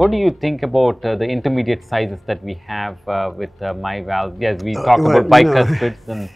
What do you think about uh, the intermediate sizes that we have uh, with uh, Myval? Yes, we talked well, about you know- bicuspids and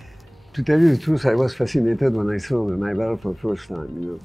To tell you the truth, I was fascinated when I saw the Myval for the first time. You know,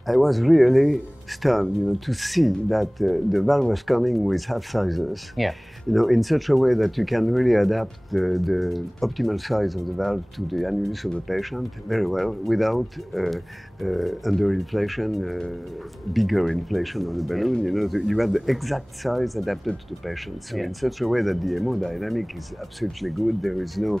I was really stunned, you know, to see that uh, the valve was coming with half sizes. yeah, You know, in such a way that you can really adapt the, the optimal size of the valve to the annulus of the patient very well without uh, uh, underinflation, uh, bigger inflation of the balloon. You know, the, you have the exact size adapted to the patient. So Yeah. in such a way that the hemodynamic is absolutely good. There is no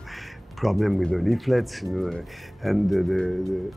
problem with the leaflets, you know, uh, and the, the,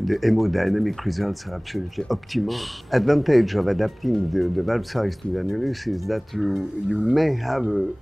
the hemodynamic results are absolutely optimal. Advantage of adapting the, the valve size to the annulus is that you, you may have a,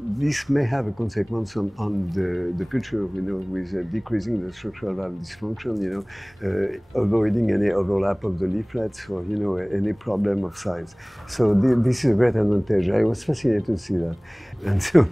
this may have a consequence on, on the, the future, you know, with uh, decreasing the structural valve dysfunction, you know, uh, avoiding any overlap of the leaflets or, you know, any problem of size. So thi- this is a great advantage. I was fascinated to see that. And so,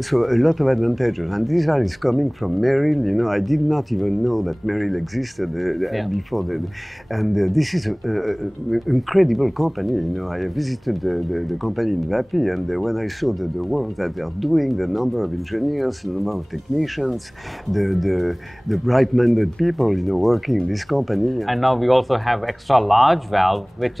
so- a lot of advantages. And this valve is coming from Meril, you know, I did not even know that Meril existed uh, Yeah. before the, and uh, this is an incredible company, you know, I visited the, the, the company in Vapi and uh, when I saw the, the work that they are doing, the number of engineers, the number of technicians, the, the, the bright-minded people, you know, working in this company. and now we also have extra large valve, which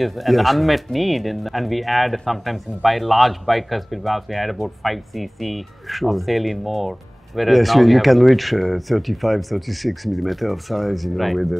is an Yes. unmet need, in, and we add sometimes in bi- large bicuspid valves, we add about 5 cc Sure. of saline more. Whereas Yes, you, you can reach uh, 35, 36 millimeter of size. You know, Right. with uh,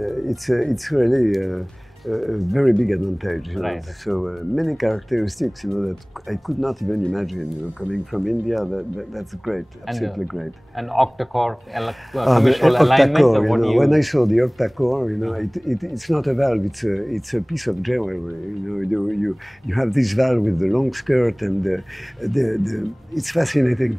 uh, it's uh, it's really uh, a very big advantage. You know? Right. So uh, many characteristics, you know, that I could not even imagine. You know, coming from India, that, that that's great, And, uh, absolutely great. an octacore ele- uh, Ah, the commissural alignment. octacore, you know, you, when I saw the octacore, you know, it, it, it's not a valve; it's a it's a piece of jewelry. You know, you you, you have this valve with the long skirt, and the, the, the it's fascinating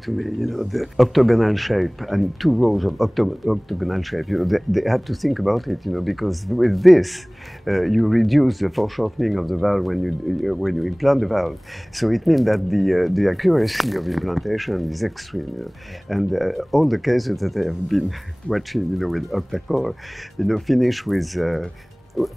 to me. You know, the octagonal shape and two rows of octo, octagonal shape. You know, they, they had to think about it. You know, because with this, uh, you reduce the foreshortening of the valve when you uh, when you implant the valve. So it means that the uh, the accuracy of implantation is extreme. You know? And uh, all the cases that I have been watching, you know, with octacore, you know, finish with. Uh,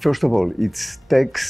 first of all, it takes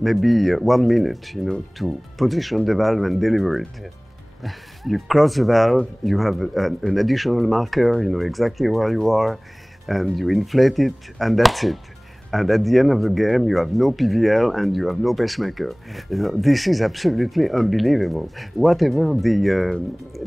maybe uh, one minute, you know, to position the valve and deliver it. Yes. You cross the valve, you have an, an additional marker, you know exactly where you are, and you inflate it, and that's it. And at the end of the game, you have no PVL and you have no pacemaker. You know, this is absolutely unbelievable. Whatever the uh,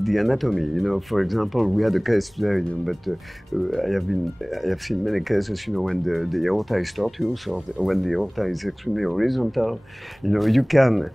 the anatomy, you know, for example, we had a case today, you know, but uh, uh, I have been I have seen many cases, you know, when the, the aorta is tortuous or the, when the aorta is extremely horizontal, you know, you can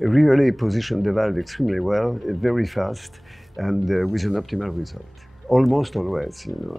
really position the valve extremely well, uh, very fast, and uh, with an optimal result. Almost always, you know.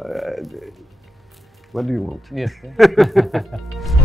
Uh, what do you want? yes.